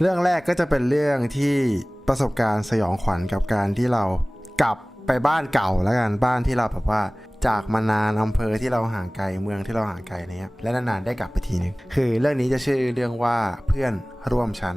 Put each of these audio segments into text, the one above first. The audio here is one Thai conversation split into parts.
เรื่องแรกก็จะเป็นเรื่องที่ประสบการณ์สยองขวัญกับการที่เรากลับไปบ้านเก่าแล้วกันบ้านที่เราแบบว่าจากมานานอำเภอที่เราห่างไกลเมืองที่เราห่างไกลเนี้ยและนานๆได้กลับไปทีนึงคือเรื่องนี้จะชื่อเรื่องว่าเพื่อนร่วมชั้น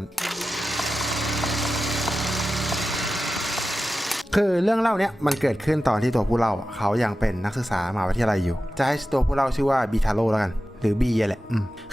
คือเรื่องเล่าเนี้ยมันเกิดขึ้นตอนที่ตัวผู้เล่าเขายังเป็นนักศึกษามหาวิทยาลัยอยู่ จะให้ตัวผู้เล่าชื่อว่าบีทาโร่แล้วกัน หรือบีแหละ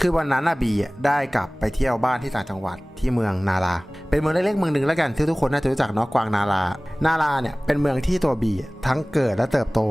คือวันนั้นน่ะบีได้กลับไปเที่ยวบ้านที่ต่างจังหวัดที่เมืองนารา เป็นเมืองเล็กๆเมืองหนึ่งแล้วกันที่ทุกคนน่าจะรู้จักเนาะกวางนารา นาราเนี่ยเป็นเมืองที่ตัวบีทั้งเกิดและเติบโต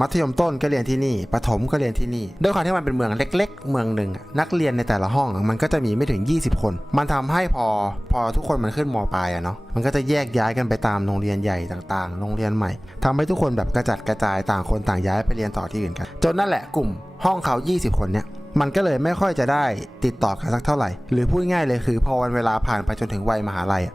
มัธยมต้นก็เรียนที่นี่ประถมก็เรียนที่นี่ ด้วยความที่มันเป็นเมืองเล็ก ๆ เมืองหนึ่งนักเรียนในแต่ละห้องมันก็จะมีไม่ถึง 20 คน มันทำให้พอพอทุกคนมันขึ้นมปลายอะเนาะมันก็จะแยกย้ายกันไปตามโรงเรียนใหญ่ต่างๆ โรงเรียนใหม่ทำให้ทุกคนแบบกระจัดกระจายต่างคนต่างย้ายไปเรียนต่อที่อื่นกัน จนนั่นแหละกลุ่มห้องเขา 20 คนเนี่ย มันก็เลยไม่ค่อยจะได้ติดต่อกันสักเท่าไหร่ หรือพูดง่ายเลยคือพอวันเวลาผ่านไปจนถึงวัยมหาลัยอะ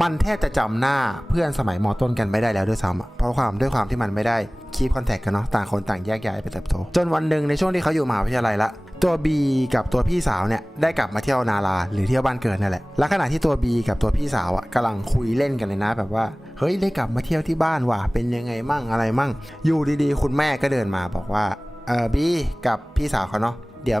มันแทบจะจำหน้าเพื่อนสมัยมต้นกันไม่ได้แล้วด้วยซ้ำอะเพราะความด้วยความที่มันไม่ได้คีบคอนแทคกันเนาะต่างคนต่างแยกย้ายไปเติบโต จนวันหนึ่งในช่วงที่เขาอยู่มหาวิทยาลัยละตัว B กับตัวพี่สาวเนี่ยได้กลับมาเที่ยวนาราหรือเที่ยวบ้านเกิดนั่นแหละ และขณะที่ตัว B กับตัวพี่สาวอะกำลังคุยเล่นกันเลยนะแบบว่า เฮ้ยได้กลับมาเที่ยวที่บ้านว่ะเป็นยังไงมั่งอะไรมั่ง อยู่ดีๆ คุณแม่ก็เดินมาบอกว่าเออบีกับพี่สาวเขาเนาะ เดี๋ยว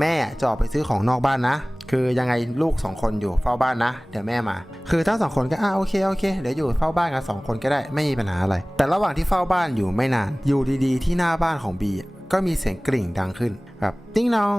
แม่จะออกไปซื้อของนอกบ้านนะ คือยังไงลูกสองคนอยู่เฝ้าบ้านนะ เดี๋ยวแม่มา คือทั้งสองคนก็อ่าโอเคโอเค เดี๋ยวอยู่เฝ้าบ้านกันสองคนก็ได้ไม่มีปัญหาอะไร แต่ระหว่างที่เฝ้าบ้านอยู่ไม่นาน อยู่ดีๆ ที่หน้าบ้านของบีก็มีเสียงกริ่งดังขึ้นแบบติ้งนอง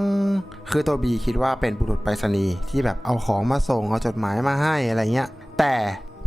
คือตัวบีคิดว่าเป็นบุรุษไปรษณีย์ที่แบบเอาของมาส่งเอาจดหมายมาให้อะไรเงี้ย แต่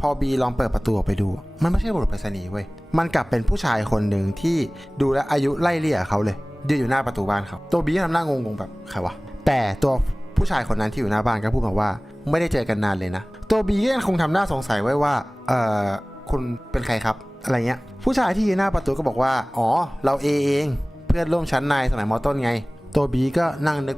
พอบีลองเปิดประตูออกไปดู มันไม่ใช่บุรุษไปรษณีย์เว้ย มันกลับเป็นผู้ชายคนหนึ่งที่ดูแลอายุไล่เลี่ยเขาเลย ยืนอยู่หน้าประตูบ้านเขาตัวบีก็ทำหน้างงๆแบบใครวะแต่ตัวผู้ชายคนนั้นที่อยู่หน้าบ้านก็พูดมาว่า ไม่ได้เจอกันนานเลยนะ ตัวบีก็ยังคงทำหน้าสงสัยไว้ว่าเอ่อคุณเป็นใครครับ อะไรเงี้ย ผู้ชายที่ยืนหน้าประตูก็บอกว่า อ๋อ เราเอเอง เพื่อนร่วมชั้นนายสมัยมอต้นไง ตัวบีก็นั่งนึก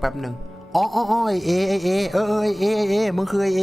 แป๊บหนึ่งอ๋ออ๋ออ๋อไอเอไอเอเออเออไอเอไอเอมึงคือไอเอ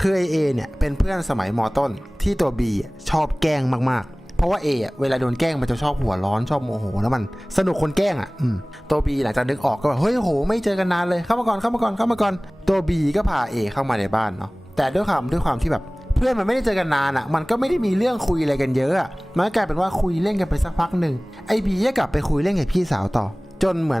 คือไอเอเนี่ยเป็นเพื่อนสมัยมอต้นที่ตัวบีชอบแกล้งมาก เพราะว่าเออะเวลาโดนแกล้งมันจะชอบหัวร้อนชอบโมโหแล้วมันสนุกคนแกล้งอะอตัวบีหลังจากนึกออกก็แบบเฮ้ยโห ไม่เจอกันนานเลยเข้ามาก่อนเข้ามาก่อนเข้ามาก่อนตัวบีก็พาเอเข้ามาในบ้านเนาะแต่ด้วยความด้วยความที่แบบเพื่อนมันไม่ได้เจอกันนานอะ มันก็ไม่ได้มีเรื่องคุยอะไรกันเยอะอะ มันก็กลายเป็นว่าคุยเล่นกันไปสักพักหนึ่งไอบีก็กลับไปคุยเล่นกับพี่สาวต่อ จนเหมือ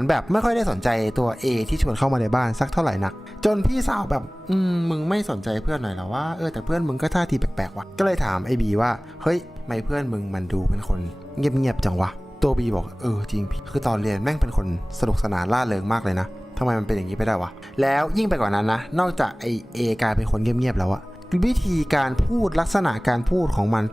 นแบบไม่ค่อยได้สนใจตัว A ที่ชวนเข้ามาในบ้านสักเท่าไหร่นัก จนพี่สาวแบบ อืม มึงไม่สนใจเพื่อนหน่อยหรอว่า เออแต่เพื่อนมึงก็ท่าทีแปลกๆว่ะ ก็เลยถามไอ้บีว่า เฮ้ย ไม่เพื่อนมึงมันดูเป็นคนเงียบๆจังวะ ตัวบีบอกเออจริงพี่ คือตอนเรียนแม่งเป็นคนสนุกสนานล่าเริงมากเลยนะทำไมมันเป็นอย่างนี้ไปได้วะ แล้วยิ่งไปกว่านั้นนะ นอกจากไอเอกลายเป็นคนเงียบๆแล้วอะวิธีการพูดลักษณะการพูดของมัน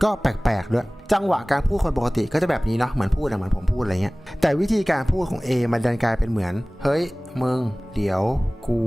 ก็แปลกๆด้วย จังหวะการพูดคนปกติก็จะแบบนี้เนาะ เหมือนพูดอะเหมือนผมพูดอะไรเงี้ย แต่วิธีการพูดของ A มันดันกลายเป็นเหมือน เฮ้ย มึง เดี๋ยว กู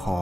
ขอ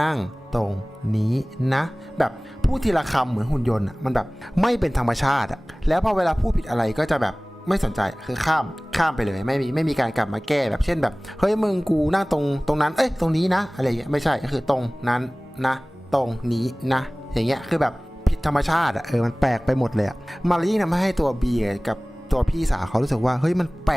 นั่งตรงนี้นะ แบบพูดทีละคำเหมือนหุ่นยนต์มันแบบไม่เป็นธรรมชาติอะแล้วพอเวลาพูดผิดอะไรก็จะแบบไม่สนใจคือข้ามข้ามไปเลย ไม่มีไม่มีการกลับมาแก้แบบเช่นแบบเฮ้ยมึงกูนั่งตรงตรงนั้นเอ้ยตรงนี้นะอะไรเงี้ยไม่ใช่ก็คือตรงนั้นนะ ตรงนี้นะ อย่างเงี้ยคือแบบผิดธรรมชาติอะเออมันแปลกไปหมดเลยอะมาเลยยิ่ทำให้ตัวบีกับตัวพี่สาวเขารู้สึกว่าเฮ้ยมันแปล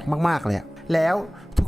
กมากๆเลยแล้ว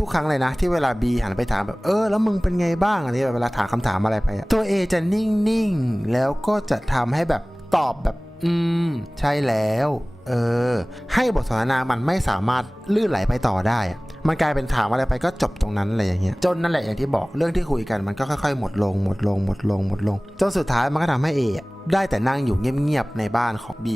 ทุกครั้งเลยนะ ที่เวลาบีหันไปถามแบบเออแล้วมึงเป็นไงบ้างอะไรแบบเวลาถามคำถามอะไรไป ตัวเอจะนิ่งๆ แล้วก็จะทำให้แบบตอบแบบ อืม ใช่แล้ว เออ ให้บทสนทนามันไม่สามารถลื่นไหลไปต่อได้ มันกลายเป็นถามอะไรไปก็จบตรงนั้นอะไรอย่างเงี้ยจนนั่นแหละอย่างที่บอกเรื่องที่คุยกันมันก็ค่อยๆ หมดลงหมดลงหมดลงหมดลงจนสุดท้ายมันก็ทำให้เอะได้แต่นั่งอยู่เงียบๆในบ้านของบี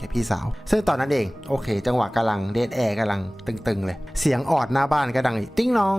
กับพี่สาว ซึ่งตอนนั้นเองโอเค จังหวะกำลังเดทแอร์กำลังตึงๆ เลย เสียงออดหน้าบ้านก็ดังอีกติ้งนอง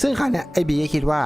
ซึ่งครั้งเนี้ยไอบีก็คิดว่า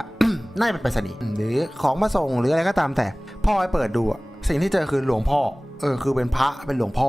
น่าจะเป็นไปรษณีย์หรือของมาส่งหรืออะไรก็ตามแต่พ่อไปเปิดดูสิ่งที่เจอคือหลวงพ่อเออคือเป็นพระเป็นหลวงพ่อ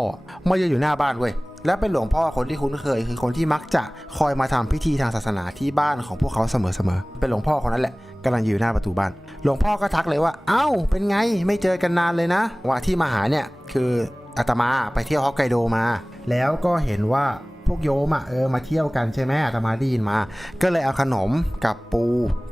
มายืนอยู่หน้าบ้านเว้ย และเป็นหลวงพ่อคนที่คุ้นเคย คือคนที่มักจะคอยมาทำพิธีทางศาสนาที่บ้านของพวกเขาเสมอๆ เป็นหลวงพ่อคนนั้นแหละกำลังอยู่หน้าประตูบ้าน หลวงพ่อก็ทักเลยว่า เอ้า เป็นไง ไม่เจอกันนานเลยนะ ว่าที่มาหาเนี่ยคืออาตมาไปเที่ยวฮอกไกโดมา แล้วก็เห็นว่าพวกโยมอะเออมาเที่ยวกันใช่ไหมอาตมาได้ยินมา ก็เลยเอาขนมกับปู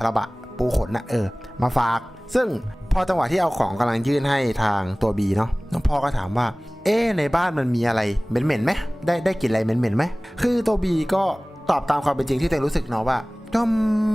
ระบะปูขนนะเออ มาฝาก ซึ่งพอจังหวะที่เอาของกำลังยื่นให้ทางตัวบีเนาะหลวงพ่อก็ถามว่า เอ๊ในบ้านมันมีอะไรเหม็นๆไหมได้ได้กลิ่นอะไรเหม็นๆไหมคือตัวบีก็ตอบตามความเป็นจริงที่ตัวเองรู้สึกเนาะว่าก็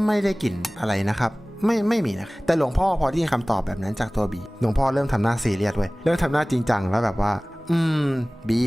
ไม่ได้กลิ่นอะไรนะครับไม่ไม่มีนะ แต่หลวงพ่อพอที่คำตอบแบบนั้นจากตัวบี หลวงพ่อเริ่มทำหน้าซีเรียสเว้ยเริ่มทำหน้าจริงจังแล้วแบบว่า อืมบี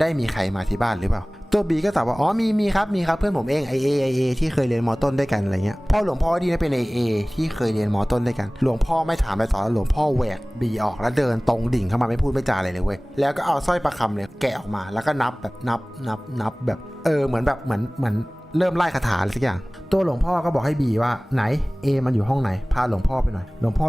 ได้มีใครมาที่บ้านหรือเปล่า ตัวบีก็ตอบว่า อ๋อมีมีครับมีครับเพื่อนผมเองไอเอไอเอที่เคยเรียนมอต้นด้วยกันอะไรเงี้ยพ่อหลวงพ่อดีนะเป็นไอเอที่เคยเรียนมอต้นด้วยกัน หลวงพ่อไม่ถามไปต่อแล้วหลวงพ่อแหวกบีออกแล้วเดินตรงดิ่งเข้ามาไม่พูดไม่จาอะไรเลยเว้ยแล้วก็เอาสร้อยประคำเลยแกะออกมาแล้วก็นับแบบนับนับนับแบบเออเหมือนแบบเหมือนเหมือนเริ่มไล่คาถาอะไรสักอย่าง ตัวหลวงพ่อก็บอกให้บีว่าไหนเอมันอยู่ห้องไหนพาหลวงพ่อไปหน่อยหลวงพ่อ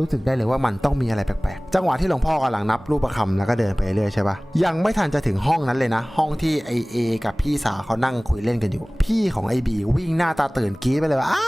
รู้สึกได้เลยว่ามันต้องมีอะไรแปลกๆจังหวะที่หลวงพ่อกำลังนับรูปประคำแล้วก็เดินไปเรื่อยใช่ปะยังไม่ทันจะถึงห้องนั้นเลยนะ ห้องที่ไอเอกับพี่สาวเขานั่งคุยเล่นกันอยู่ พี่ของไอบีวิ่งหน้าตาตื่นกรี๊ดไปเลยว่าอ้า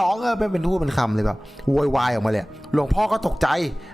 ร้องเออเป็นเป็นทู่เป็นคำเลยแบบโวยวายออกมาเลยหลวงพ่อก็ตกใจ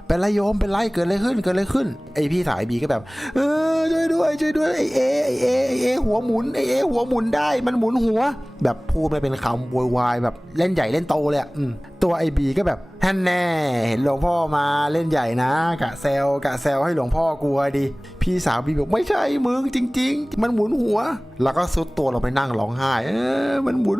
เป็นไรโยมเป็นไรเกิดอะไรขึ้นเกิดอะไรขึ้นไอพี่สายบีก็แบบ เออช่วยด้วยช่วยด้วยไอเอไอเอไอเอหัวหมุนไอเอหัวหมุนได้มันหมุนหัว แบบพูดไม่เป็นคำโวยวายแบบเล่นใหญ่เล่นโตเลยอืมตัวไอบีก็แบบท่านแน่เห็นหลวงพ่อมาเล่นใหญ่นะ กะแซวกะแซวให้หลวงพ่อกลัวดิพี่สาวบีบอกไม่ใช่มึงจริง ๆ มันหมุนหัว แล้วก็ซุดตัวลงไปนั่งร้องไห้เออมันหมุน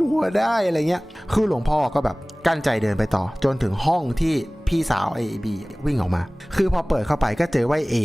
หัวได้อะไรเงี้ย คือหลวงพ่อก็แบบกั้นใจเดินไปต่อ จนถึงห้องที่พี่สาวไอบีวิ่งออกมา คือพอเปิดเข้าไปก็เจอว่าไอ้เอ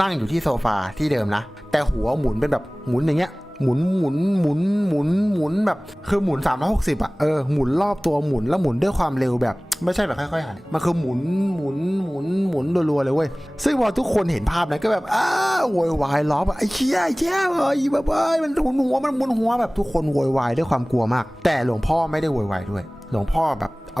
นั่งอยู่ที่โซฟาที่เดิมนะ แต่หัวหมุนเป็นแบบหมุนอย่างเงี้ย หมุนหมุนหมุนหมุนหมุนแบบคือหมุน360อะเออหมุนรอบตัวหมุนแล้วหมุนด้วยความเร็วแบบ ไม่ใช่แบบค่อยๆหันมันคือหมุนหมุนหมุนหมุนรัวๆเลยเว้ยซึ่งพอทุกคนเห็นภาพนั้นก็แบบอ้าโวยวายล้อแบบไอ้เชี่ยไอ้เชี่ยเอ้ยแบบเอ้ยมันหมุนหัวมันหมุนหัวแบบทุกคนโวยวายด้วยความกลัวมาก แต่หลวงพ่อไม่ได้โวยวายด้วย หลวงพ่อแบบ เอ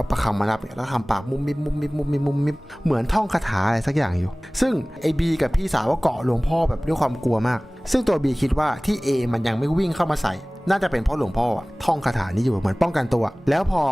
าประคำมานับเนี่ยแล้วทำปากมุมมิบมุมมิบมุมมิบมุมมิบเหมือนท่องคาถาอะไรสักอย่างอยู่ ซึ่งไอบีกับพี่สาวก็เกาะหลวงพ่อแบบด้วยความกลัวมาก ซึ่งตัวบีคิดว่าที่ A มันยังไม่วิ่งเข้ามาใส่ น่าจะเป็นเพราะหลวงพ่อท่องคาถานี้อยู่เหมือนป้องกันตัว แล้วพอ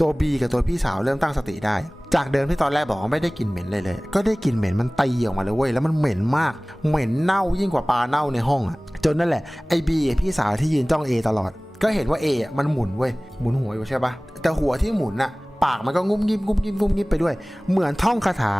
ตัว B กับตัวพี่สาวเริ่มตั้งสติได้ จากเดิมที่ตอนแรกบอกว่าไม่ได้กลิ่นเหม็นเลยเลย ก็ได้กลิ่นเหม็นมันตีออกมาเลยเว้ยแล้วมันเหม็นมาก เหม็นเน่ายิ่งกว่าปลาเน่าในห้องอะจนนั่นแหละไอบีพี่สาวที่ยืนจ้อง A ตลอดก็เห็นว่า A อมันหมุนเว้ย หมุนหัวอยู่ใช่ปะแต่หัวที่หมุนน่ะ ปากมันก็งุ้มยิ้มงุ้มยิ้มงุ้มยิ้มไปด้วย เหมือนท่องคาถา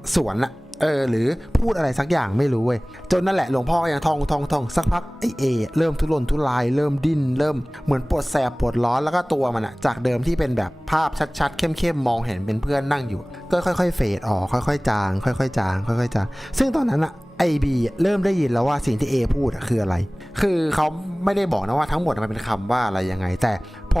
สวนน่ะเออหรือพูดอะไรสักอย่างไม่รู้เว้ยจนนั่นแหละหลวงพ่อก็ยังท่องท่องท่องสักพักไอเอเริ่มทุรนทุรายเริ่มดิ้นเริ่มเหมือนปวดแสบปวดร้อนแล้วก็ตัวมันอะจากเดิมที่เป็นแบบภาพชัดๆเข้มๆมองเห็นเป็นเพื่อนนั่งอยู่ ก็ค่อยๆเฟดออกค่อยๆ จาง ค่อยๆ จาง ค่อยๆจางซึ่งตอนนั้นอะไอบีเริ่มได้ยินแล้วว่าสิ่งที่เอพูดคืออะไร คือเขาไม่ได้บอกนะว่าทั้งหมดมันเป็นคำว่าอะไรยังไง แต่ อ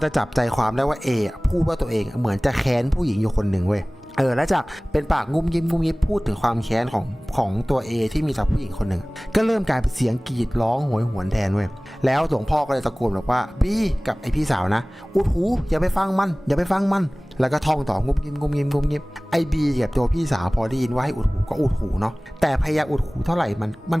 จะจับใจความได้ว่าเอพูดว่าตัวเองเหมือนจะแค้นผู้หญิงอยู่คนหนึ่งเว้ยเออแล้วจากเป็นปากงุ้มยิ้มงุ้มยิ้มพูดถึงความแค้นของของตัว A ที่มีต่อผู้หญิงคนหนึ่ง ก็เริ่มกลายเป็นเสียงกรีดร้องโหยหวนแทนเว้ยแล้วหลวงพ่อก็เลยตะโกนบอกว่าบีกับไอพี่สาวนะอุดหูอย่าไปฟังมัน อย่าไปฟังมันแล้วก็ท่องต่องุ้มยิ้มงุ้มยิ้มงุ้มยิ้มไอบีกับตัวพี่สาวพอได้ยินว่าให้อุดหูก็อุดหูเนาะแต่พยายามอุดหูเท่าไหร่มันมัน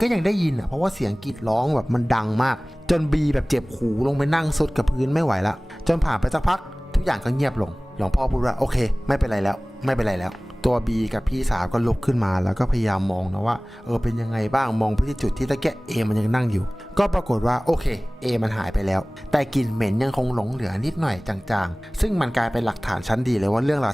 ก็ยังได้ยินอะเพราะว่าเสียงกรีดร้องแบบมันดังมาก จนบีแบบเจ็บหูลงไปนั่งซุดกับพื้นไม่ไหวละ จนผ่านไปสักพักทุกอย่างก็เงียบลง หลวงพ่อพูดว่าโอเค ไม่เป็นไรแล้ว ไม่เป็นไรแล้ว ตัวบีกับพี่สาวก็ลุกขึ้นมาแล้วก็พยายามมองนะว่าเออเป็นยังไงบ้างมองไปที่จุดที่ตะแกะเอมันยังนั่งอยู่ ก็ปรากฏว่าโอเคเอมันหายไปแล้ว แต่กลิ่นเหม็นยังคงหลงเหลือนิดหน่อยจางๆ ซึ่งมันกลายเป็นหลักฐานชั้นดีเลยว่าเรื่องราว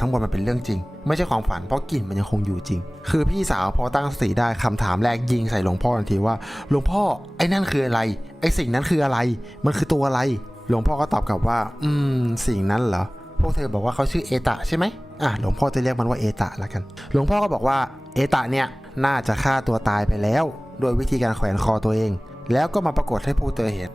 ทั้งหมดมันเป็นเรื่องจริง ไม่ใช่ความฝันเพราะกลิ่นมันยังคงอยู่จริง คือพี่สาวพอตั้งสติได้คำถามแรกยิงใส่หลวงพ่อทันทีว่าหลวงพ่อไอ้นั่นคืออะไรไอ้สิ่งนั้นคืออะไร มันคือตัวอะไร หลวงพ่อก็ตอบกลับว่า อืม สิ่งนั้นเหรอ พวกเธอบอกว่าเขาชื่อเอตะใช่ไหมอะ หลวงพ่อจะเรียกมันว่าเอตะละกัน หลวงพ่อก็บอกว่าเอตะเนี่ย น่าจะฆ่าตัวตายไปแล้ว โดยวิธีการแขวนคอตัวเอง แล้วก็มาปรากฏให้ผู้เธอเห็น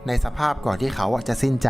ในสภาพก่อนที่เขาจะสิ้นใจ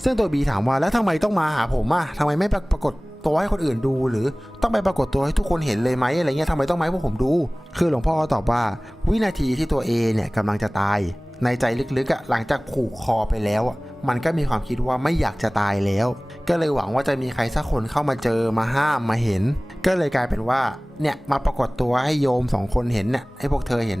ซึ่งตัวบีถามว่าแล้วทำไมต้องมาหาผมอะทำไมไม่ปรากฏตัวให้คนอื่นดูหรือต้องไปปรากฏตัวให้ทุกคนเห็นเลยไหมอะไรเงี้ยทำไมต้องมาให้พวกผมดู คือหลวงพ่อก็ตอบว่า วินาทีที่ตัวเอเนี่ยกำลังจะตาย ในใจลึกๆอะหลังจากผูกคอไปแล้วอะ มันก็มีความคิดว่าไม่อยากจะตายแล้ว ก็เลยหวังว่าจะมีใครสักคนเข้ามาเจอมาห้ามมาเห็น ก็เลยกลายเป็นว่าเนี่ยมาปรากฏตัวให้โยมสองคนเห็นเนี่ยให้พวกเธอเห็น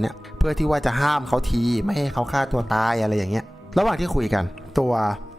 เนี่ยเพื่อที่ว่าจะห้ามเขาทีไม่ให้เขาฆ่าตัวตายอะไรอย่างเงี้ย ระหว่างที่คุยกัน ตัว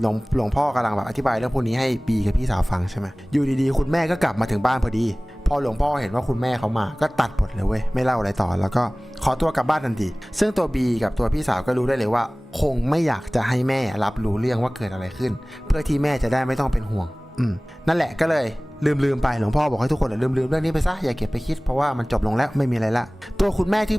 หลวงหลวงพ่อกำลังแบบอธิบายเรื่องพวกนี้ให้บีกับพี่สาวฟังใช่ไหมอยู่ดีๆ คุณแม่ก็กลับมาถึงบ้านพอดี พอหลวงพ่อเห็นว่าคุณแม่เขามา ก็ตัดบทเลยเว้ยไม่เล่าอะไรต่อ แล้วก็ขอตัวกลับบ้านทันทีซึ่งตัวบีกับตัวพี่สาวก็รู้ได้เลยว่า คงไม่อยากจะให้แม่รับรู้เรื่องว่าเกิดอะไรขึ้น เพื่อที่แม่จะได้ไม่ต้องเป็นห่วง อืมนั่นแหละก็เลยลืมลืมไปหลวงพ่อบอกให้ทุกคนลืมลืมเรื่องนี้ไปซะอย่าเก็บไปคิดเพราะว่ามันจบลงแล้วไม่มีอะไรละ ตัวคุณแม่ที่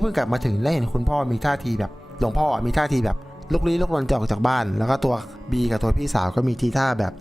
เพิ่งกลับมาถึงและเห็นคุณพ่อมีท่าทีแบบ หลวงพ่อมีท่าทีแบบลุกลี้ลุกลนจะออกจากบ้าน แล้วก็ตัวบีกับตัวพี่สาวก็มีทีท่าแบบ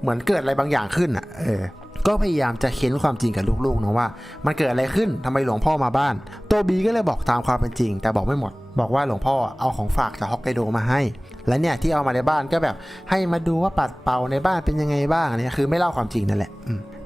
เหมือนเกิดอะไรบางอย่างขึ้นอะเออ ก็พยายามจะเค้นความจริงกับลูกๆนะว่า มันเกิดอะไรขึ้นทำไมหลวงพ่อมาบ้าน โตบีก็เลยบอกตามความเป็นจริง แต่บอกไม่หมด บอกว่าหลวงพ่อเอาของฝากจากฮอกไกโดมาให้ และเนี่ยที่เอามาในบ้านก็แบบให้มาดูว่าปัดเป่าในบ้านเป็นยังไงบ้างเนี่ยคือไม่เล่าความจริงนั่นแหละ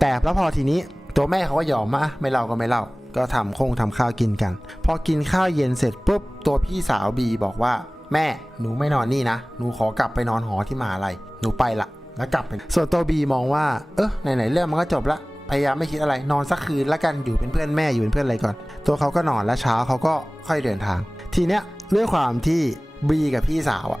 แต่แล้วพอทีนี้ตัวแม่เขาก็ยอมมาอะไม่เล่าก็ไม่เล่า ก็ทำคงทำข้าวกินกัน พอกินข้าวเย็นเสร็จปุ๊บตัวพี่สาวบีบอกว่า แม่หนูไม่นอนนี่นะหนูขอกลับไปนอนหอที่มหาลัยหนูไปละ แล้วกลับไปส่วนตัวบีมองว่า เออไหนๆเรื่องมันก็จบละพยายามไม่คิดอะไรนอนสักคืนแล้วกันอยู่เป็นเพื่อนแม่อยู่เป็นเพื่อนอะไรก่อน ตัวเขาก็นอนแล้วเช้าเขาก็ค่อยเดินทาง ทีเนี้ยด้วยความที่บีกับพี่สาวอะ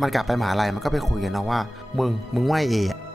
มันกลับไปมหาลัยมันก็ไปคุยกันนะว่า มึงมึงว่าเอ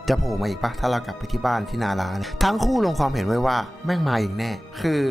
จะโผล่มาอีกปะถ้าเรากลับไปที่บ้านที่นาราเนี่ยทั้งคู่ลงความเห็นไว้ว่าแม่งมาอีกแน่ คือ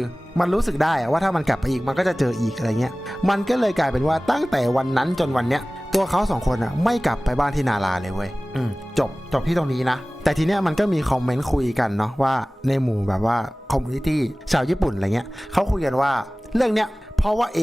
มันรู้สึกได้อะว่าถ้ามันกลับไปอีกมันก็จะเจออีกอะไรเงี้ย มันก็เลยกลายเป็นว่าตั้งแต่วันนั้นจนวันเนี้ย ตัวเขาสองคนอะไม่กลับไปบ้านที่นาราเลยเว้ยอืมจบจบที่ตรงนี้นะ แต่ทีเนี้ยมันก็มีคอมเมนต์คุยกันเนาะว่าในหมู่แบบว่าคอมมูนิตี้ชาวญี่ปุ่นอะไรเงี้ยเขาคุยกันว่าเรื่องเนี้ยเพราะว่า A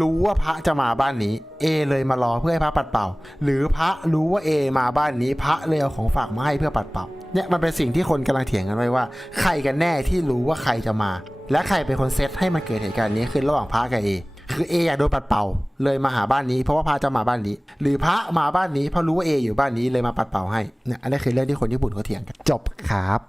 รู้ว่าพระจะมาบ้านนี้ A เลยมารอเพื่อให้พระปัดเป่า หรือพระรู้ว่า A มาบ้านนี้ พระเลยเอาของฝากมาให้เพื่อปัดเป่าเนี่ยมันเป็นสิ่งที่คนกำลังเถียงกันไว้ว่า ใครกันแน่ที่รู้ว่าใครจะมา และใครเป็นคนเซตให้มันเกิดเหตุการณ์นี้ขึ้นระหว่างพระกับ A คือเออยากโดนปัดเป่าเลยมาหาบ้านนี้เพราะว่าพระจะมาบ้านนี้ หรือพระมาบ้านนี้เพราะรู้ว่าเออยู่บ้านนี้เลยมาปัดเป่าให้เนี่ยอันนี้คือเรื่องที่คนญี่ปุ่นเขาเถียงกันจบครับ